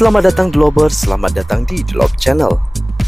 Selamat datang Globers, selamat datang di Globe Channel.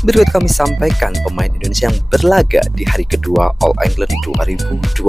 Berikut kami sampaikan pemain Indonesia yang berlaga di hari kedua All England 2023.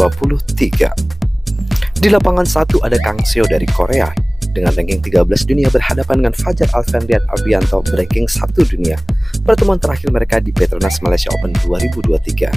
Di lapangan satu ada Kang Seo dari Korea dengan ranking 13 dunia berhadapan dengan Fajar Alfenrian Albianto ranking 1 dunia. Pertemuan terakhir mereka di Petronas Malaysia Open 2023.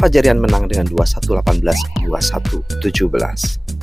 Fajarian menang dengan 21-18, 21-17.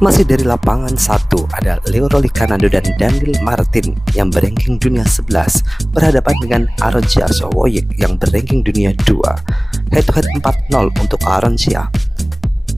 Masih dari lapangan satu ada Leo Rolly Kanado dan Daniel Martin yang berranking dunia 11 berhadapan dengan Aronsia Sowoyek yang berranking dunia 2. Head to head 4-0 untuk Aronsia.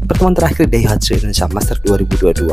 Pertemuan terakhir Daihatsu Indonesia Master 2022.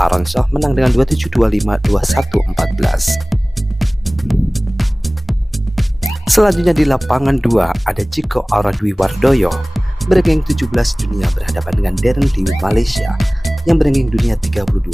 Aronsia menang dengan 27-25, 21-14. Selanjutnya di lapangan 2 ada Chico Aura Dwi Wardoyo berranking 17 dunia berhadapan dengan Darren Liu Malaysia yang berangking dunia 32.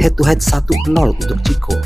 Head to head 1-0 untuk Chico.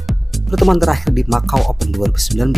Pertemuan terakhir di Macau Open 2019,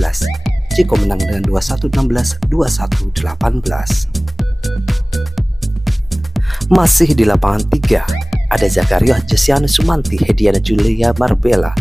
Chico menang dengan 21-16, 21-18. Masih di lapangan 3, ada Zakaria Jesiana Sumanti Hediana Julia Marbella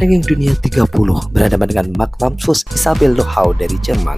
ranking dunia 30 berhadapan dengan Mark Lamsus Isabel Lohau dari Jerman.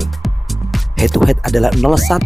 Head to head adalah 0-1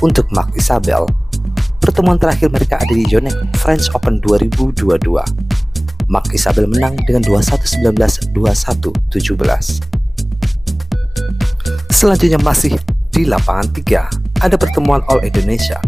untuk Mark Isabel Pertemuan terakhir mereka ada di Yonex French Open 2022. Mark Isabel menang dengan 21-19, 21-17. Selanjutnya masih di lapangan 3, ada pertemuan All Indonesia.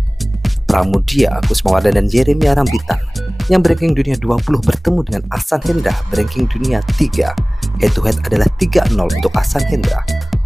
Pramudia Kusmawardana dan Jeremia Rambitan yang berranking dunia 20 bertemu dengan Asan Hendra berranking dunia 3. Head to head adalah 3-0 untuk Asan Hendra.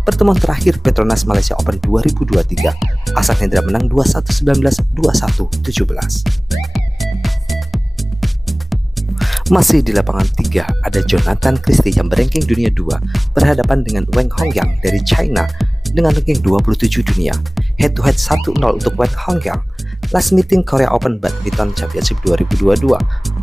Pertemuan terakhir Petronas Malaysia Open 2023, Asan Hendra menang 21-19, 21-17. Masih di lapangan 3 ada Jonathan Christie yang berranking dunia 2 berhadapan dengan Wang Hongyang dari China dengan ranking 27 dunia. Head to head 1-0 untuk Wang Hongyang. Last meeting Korea Open Badminton Championship 2022.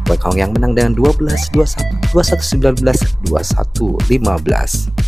Wang Hongyang menang dengan 12-21, 21-19, 21-15.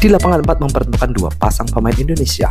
Di lapangan 4 mempertemukan dua pasang pemain Indonesia,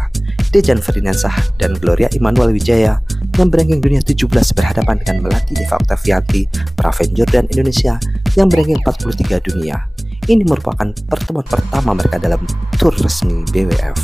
Dejan Ferdinansyah dan Gloria Immanuel Wijaya yang berangking dunia 17 berhadapan dengan Melati Deva Octavianti, Praven Jordan Indonesia yang berangking 43 dunia. Ini merupakan pertemuan pertama mereka dalam tur resmi BWF.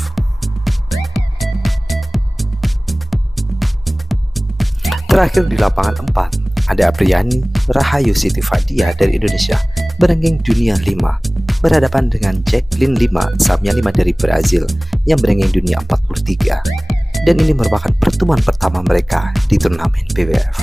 Terakhir di lapangan 4, ada Apriani Rahayu Siti Fadia dari Indonesia berangking dunia 5 berhadapan dengan Jacqueline 5, Samia 5 dari Brazil yang berenging dunia 43. Dan ini merupakan pertemuan pertama mereka di turnamen BWF.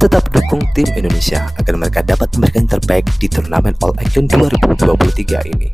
Tetap dukung tim Indonesia agar mereka dapat memberikan terbaik di turnamen All England 2023 ini.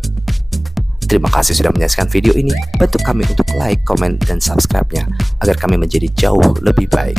Terima kasih sudah menyaksikan video ini. Bantu kami untuk like, komen, dan subscribe-nya agar kami menjadi jauh lebih baik.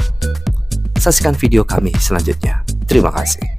Saksikan video kami selanjutnya. Terima kasih.